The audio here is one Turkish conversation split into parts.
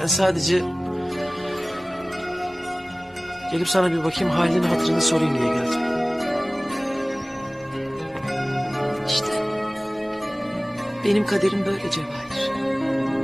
Ben sadece gelip sana bir bakayım halini hatırını sorayım diye geldim. İşte benim kaderim böyle Cevahir.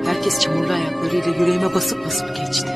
Herkes çamurlu ayaklarıyla yüreğime basıp basıp geçti.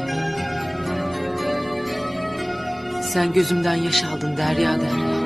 Sen gözümden yaş aldın derya derya.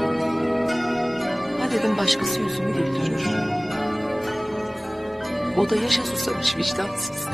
Ha dedim başkası yüzümü güldürür. O da yaşa susamış vicdansız.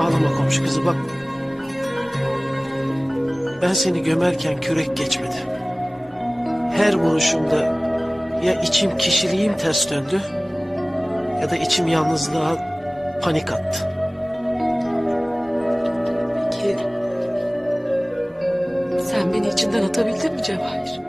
Ağlama komşu kızı bak. Ben seni gömerken kürek geçmedi. Her vuruşumda ya içim kişiliğim ters döndü ya da içim yalnızlığa panik attı. Peki sen beni içinden atabildin mi Cevahir?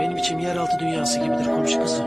Benim içim yeraltı dünyası gibidir komşu kızı.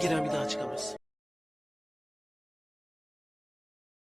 Giren bir daha çıkamaz.